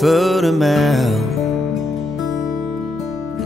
put him out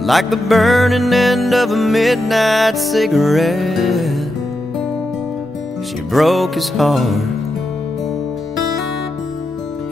Like the burning end of a midnight cigarette She broke his heart.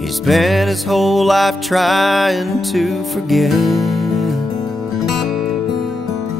He spent his whole life trying to forget.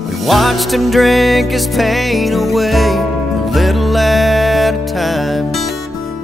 We watched him drink his pain away A little at a time.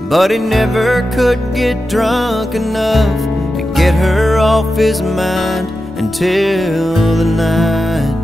But he never could get drunk enough get her off his mind until the night.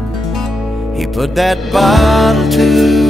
He put that bottle to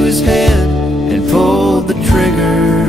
his head and pulled the trigger.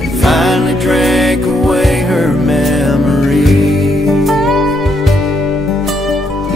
And finally drank away her memory.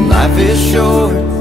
Life is short.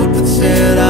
road but said I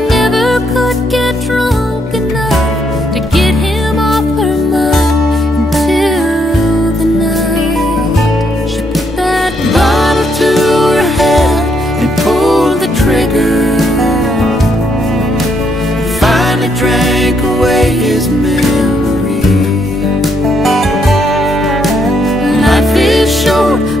showed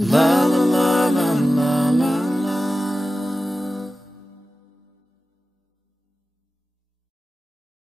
La la la la la la.